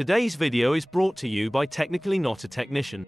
Today's video is brought to you by Technically Not a Technician.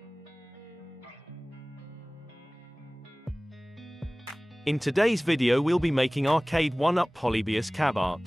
In today's video we'll be making arcade 1-up Polybius cab art.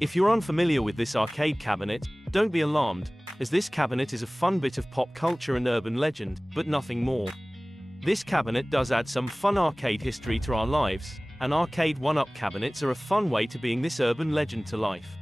If you're unfamiliar with this arcade cabinet, don't be alarmed, as this cabinet is a fun bit of pop culture and urban legend, but nothing more. This cabinet does add some fun arcade history to our lives, and arcade 1-up cabinets are a fun way to bring this urban legend to life.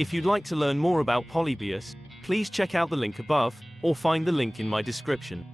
If you'd like to learn more about Polybius, please check out the link above, or find the link in my description.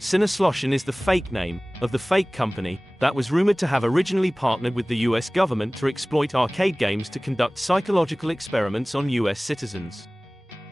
Sinnesloschen is the fake name of the fake company that was rumored to have originally partnered with the US government to exploit arcade games to conduct psychological experiments on US citizens.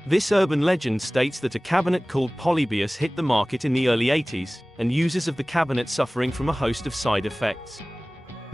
This urban legend states that a cabinet called Polybius hit the market in the early 80s, and users of the cabinet suffering from a host of side effects.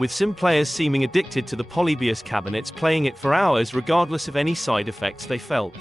With some players seeming addicted to the Polybius cabinets playing it for hours regardless of any side effects they felt.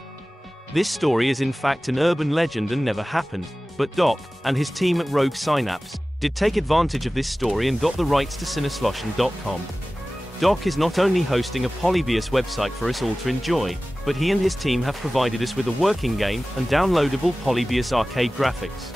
This story is in fact an urban legend and never happened, but Doc, and his team at Rogue Synapse, did take advantage of this story and got the rights to Sinnesloschen.com. Doc is not only hosting a Polybius website for us all to enjoy, but he and his team have provided us with a working game and downloadable Polybius arcade graphics.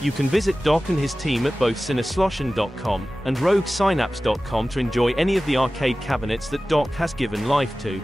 You can visit Doc and his team at both Sinnesloschen.com and RogueSynapse.com to enjoy any of the arcade cabinets that Doc has given life to.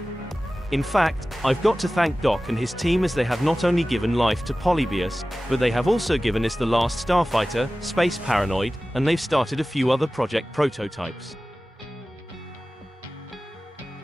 In fact, I've got to thank Doc and his team as they have not only given life to Polybius, but they have also given us The Last Starfighter, Space Paranoid, and they've started a few other project prototypes.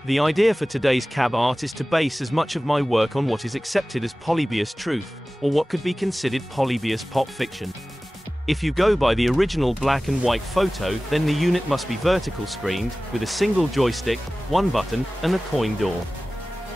The idea for today's cab art is to base as much of my work on what is accepted as Polybius truth, or what could be considered Polybius pop fiction. If you go by the original black and white photo, then the unit must be vertical screened, with a single joystick, one button, and a coin door.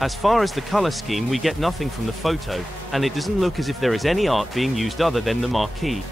As far as the color scheme we get nothing from the photo, and it doesn't look as if there is any art being used other than the marquee.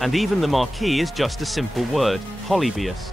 And even the marquee is just a simple word, Polybius.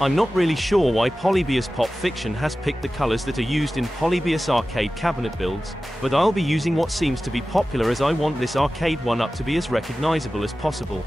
I'm not really sure why Polybius Pop Fiction has picked the colors that are used in Polybius arcade cabinet builds, but I'll be using what seems to be popular as I want this arcade one-up to be as recognizable as possible.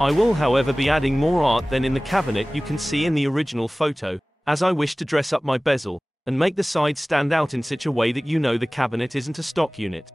I will however be adding more art than in the cabinet you can see in the original photo, as I wish to dress up my bezel, and make the sides stand out in such a way that you know the cabinet isn't a stock unit.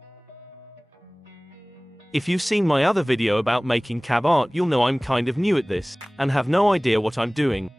If you've seen my other video about making cab art you'll know I'm kind of new at this, and have no idea what I'm doing.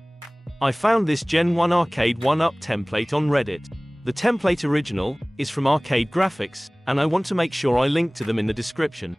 I found this Gen 1 Arcade 1-Up template on Reddit. The template original is from Arcade Graphics, and I want to make sure I link to them in the description.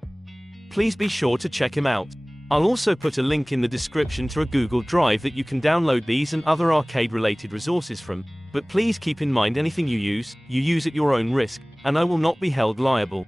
Please be sure to check him out. I'll also put a link in the description to a Google Drive that you can download these and other arcade-related resources from, but please keep in mind anything you use, you use at your own risk, and I will not be held liable.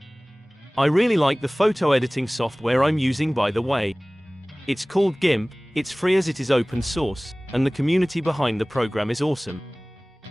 I really like the photo editing software I'm using by the way. It's called GIMP, it's free as it is open source, and the community behind the program is awesome.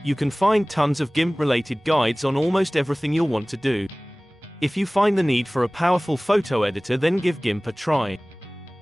You can find tons of GIMP related guides on almost everything you'll want to do. If you find the need for a powerful photo editor then give GIMP a try.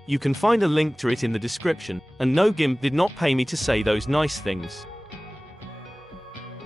You can find a link to it in the description, and no GIMP did not pay me to say those nice things.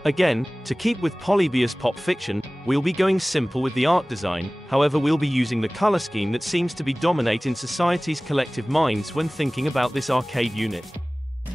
Again, to keep with Polybius pop fiction, we'll be going simple with the art design, however we'll be using the color scheme that seems to be dominate in society's collective minds when thinking about this arcade unit.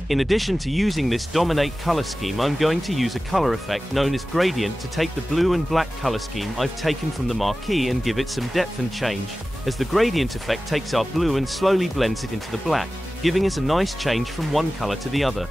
In addition to using this dominate color scheme I'm going to use a color effect known as gradient to take the blue and black color scheme I've taken from the marquee and give it some depth and change, as the gradient effect takes our blue and slowly blends it into the black, giving us a nice change from one color to the other.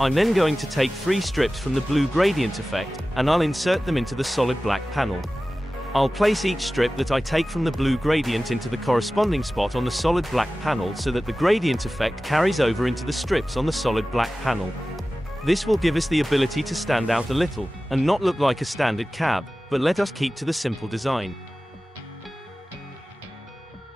I'm then going to take three strips from the blue gradient effect, and I'll insert them into the solid black panel. I'll place each strip that I take from the blue gradient into the corresponding spot on the solid black panel so that the gradient effect carries over into the strips on the solid black panel. This will give us the ability to stand out a little, and not look like a standard cab, but let us keep to the simple design.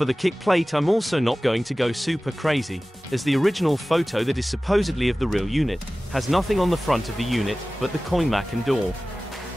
For the kick plate I'm also not going to go super crazy, as the original photo that is supposedly of the real unit, has nothing on the front of the unit, but the coin mech and door.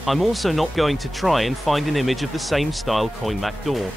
I'm also not going to try and find an image of the same style coin mech door.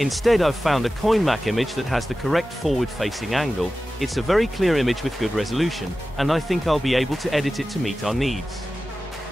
Instead I've found a coin mech image that has the correct forward-facing angle, it's a very clear image with good resolution, and I think I'll be able to edit it to meet our needs.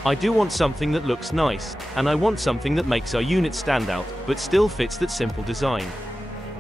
I do want something that looks nice, and I want something that makes our unit stand out, but still fits that simple design.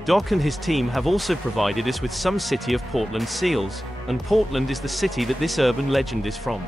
Doc and his team have also provided us with some City of Portland seals, and Portland is the city that this urban legend is from.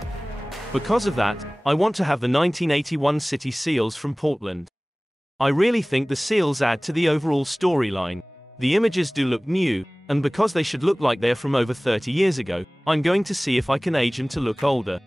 Because of that, I want to have the 1981 City seals from Portland. I really think the seals add to the overall storyline. The images do look new, and because they should look like they're from over 30 years ago, I'm going to see if I can age them to look older.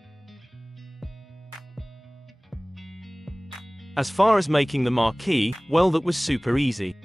As far as making the marquee, well that was super easy.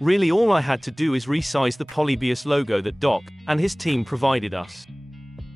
Really all I had to do is resize the Polybius logo that Doc and his team provided us.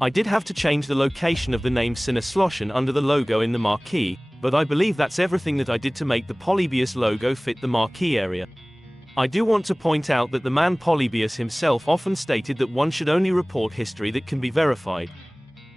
I did have to change the location of the name Sinnesloschen under the logo in the marquee, but I believe that's everything that I did to make the Polybius logo fit the marquee area. I do want to point out that the man Polybius himself often stated that one should only report history that can be verified.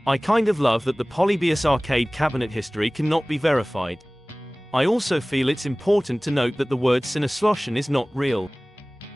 I kind of love that the Polybius arcade cabinet history cannot be verified. I also feel it's important to note that the word Sinnesloschen is not real.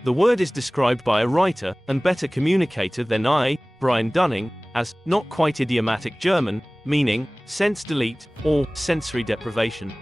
The word is described by a writer and better communicator than I, Brian Dunning, as not quite idiomatic German, meaning sense delete or sensory deprivation.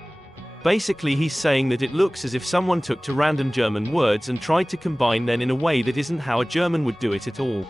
Basically, he's saying that it looks as if someone took to random German words and tried to combine them in a way that isn't how a German would do it at all.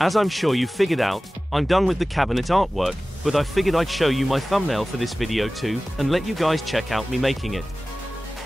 As I'm sure you figured out, I'm done with the cabinet artwork, but I figured I'd show you my thumbnail for this video too, and let you guys check out me making it.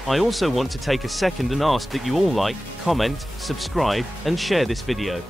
I also want to take a second and ask that you all like, comment, subscribe, and share this video.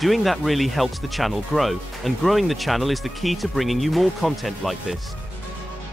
Doing that really helps the channel grow, and growing the channel is the key to bringing you more content like this.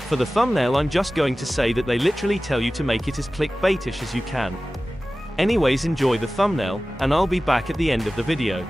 For the thumbnail I'm just going to say that they literally tell you to make it as clickbaitish as you can. Anyways enjoy the thumbnail, and I'll be back at the end of the video.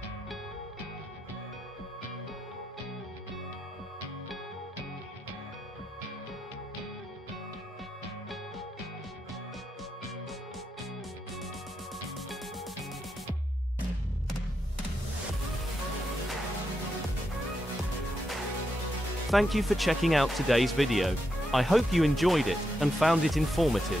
Thank you for checking out today's video. I hope you enjoyed it and found it informative.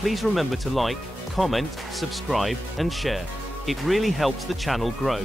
Please remember to like, comment, subscribe, and share. It really helps the channel grow.